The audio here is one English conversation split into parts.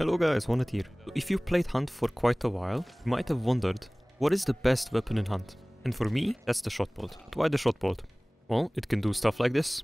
Hello guys, Hornet here. If you played Hunt for quite a while, you might have wondered, what is the best weapon in Hunt? And for me, that's the shot bolt. But why the shot bolt? Well, it can do stuff like this.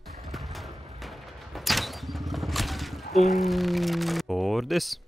Or this.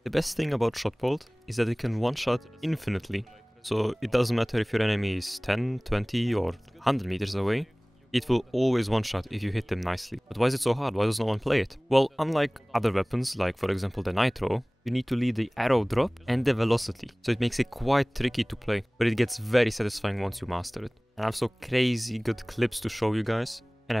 The best thing about shot bolt is that it can one-shot infinitely. So it doesn't matter if your enemy is 10, 20 or 100 meters away, it will always one-shot if you hit them nicely. But why is it so hard? Why does no one play it? Well, unlike other weapons, like for example the Nitro, you need to lead the arrow drop and the velocity. So it makes it quite tricky to play, but it gets very satisfying once you master it. And I have so crazy good clips to show you guys, and I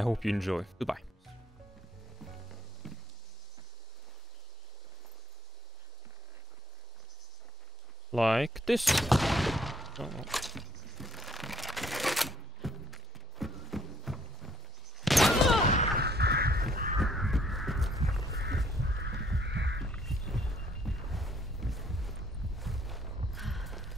hope you enjoy. Goodbye. Like this. Oh.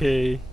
Okay.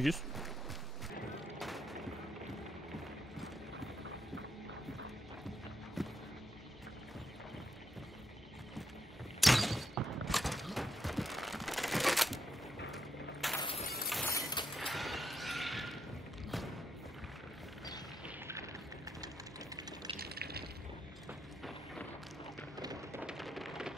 You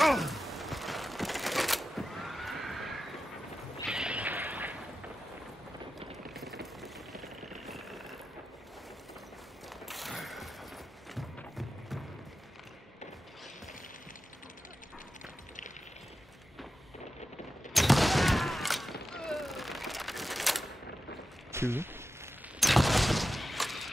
just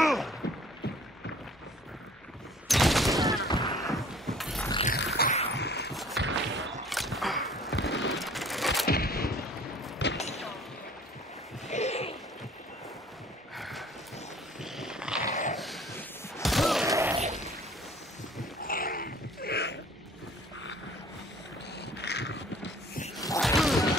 Ugh.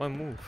Why move?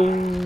Oh.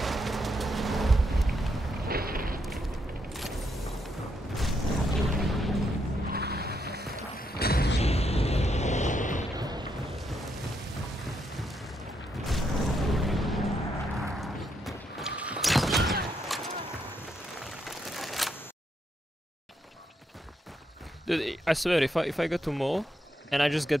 Dude, I swear, if I if I go to Mo and I just get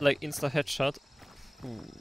like insta headshot. Ooh.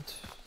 I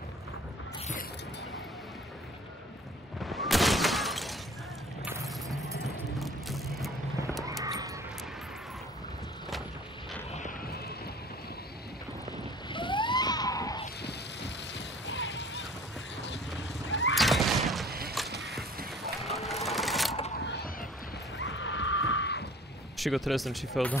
She got and she fell down.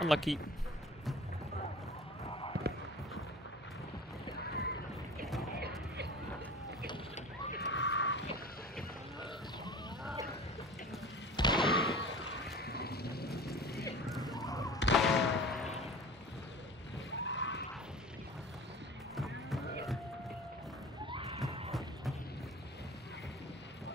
Unlucky.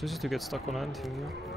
So easy to get stuck on anything here.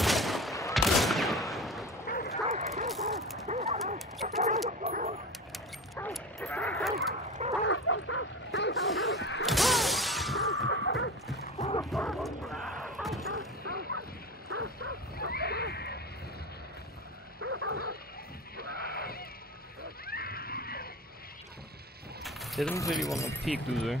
They didn't really want to peek, do they?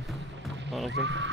None of them.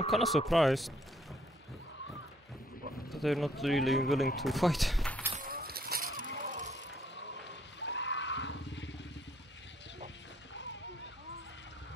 I'm, I'm kind of surprised that they're not really willing to fight.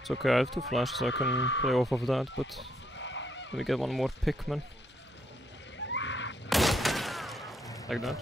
It's okay, I have two flashes, I can play off of that, but let me get one more Pikmin. Like that.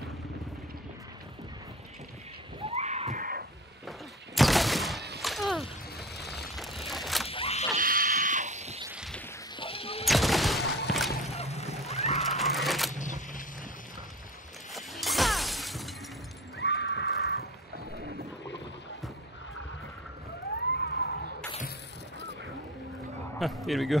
Here we go.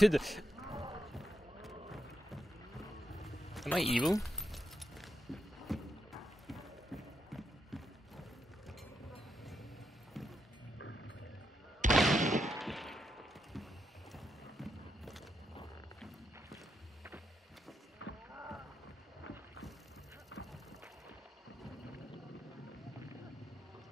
Dude. Am I evil?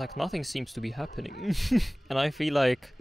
Like nothing seems to be happening. and I feel like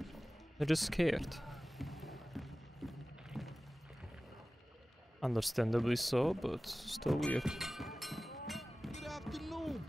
they're just scared. Understandably so, but still weird. Good afternoon.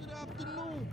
Good afternoon.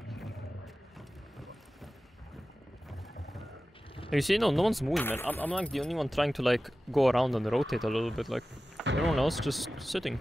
You see, no, no one's moving, man. I'm, I'm like the only one trying to like go around and rotate a little bit. Like everyone else just sitting.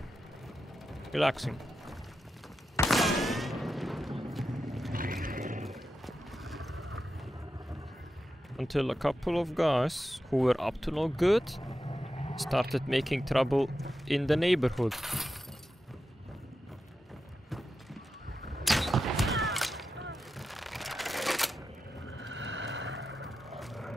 Relaxing. Until a couple of guys who were up to no good started making trouble in the neighborhood.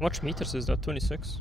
Much meters is that? 26?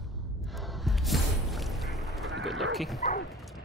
You got lucky.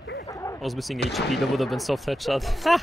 I was missing HP, that would have been soft headshot. Ha!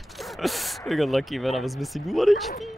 We got lucky when I was missing 1 HP.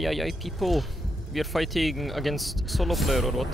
Ay ay ay people. We are fighting against solo player or what?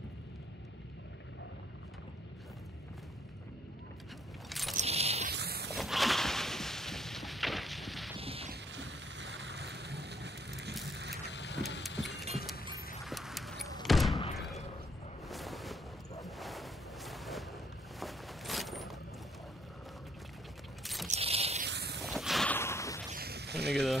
Get uh,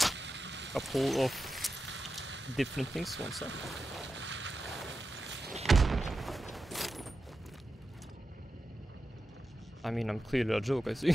a couple of different things. One sec. I mean, I'm clearly a joke, I see.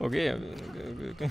okay, okay, okay, okay.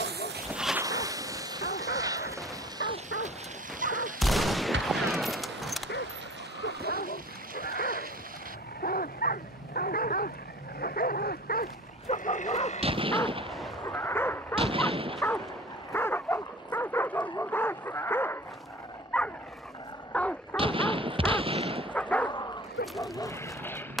Oh,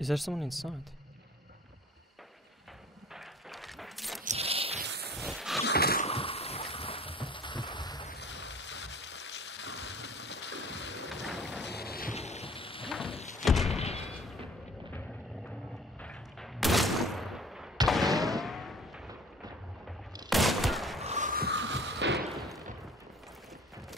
Is there someone inside?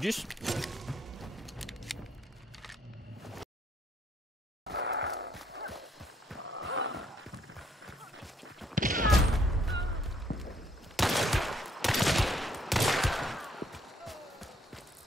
You just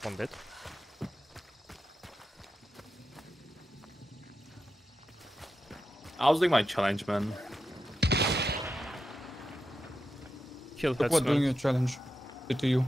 one dead. I was doing my challenge, man. Kill Look what doing headsman. a challenge did to you.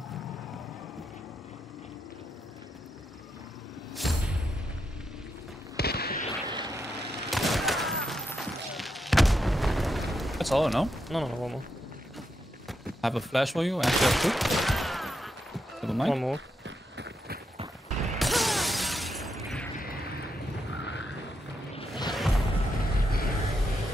That's all, no? No, no, no, one more. I have a flash for you. Actually, have two. Never mind. One more.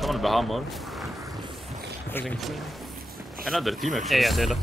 Someone behind more. Losing two. Another team Yeah, actually. yeah, they left.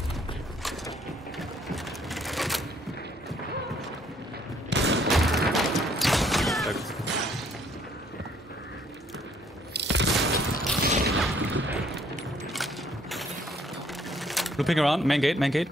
Looping around. Main gate, main gate.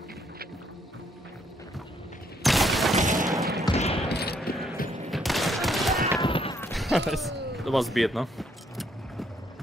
That must be it, no?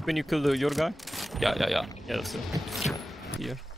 when you kill the, your guy? Yeah, yeah, yeah. Yeah, that's it. Here.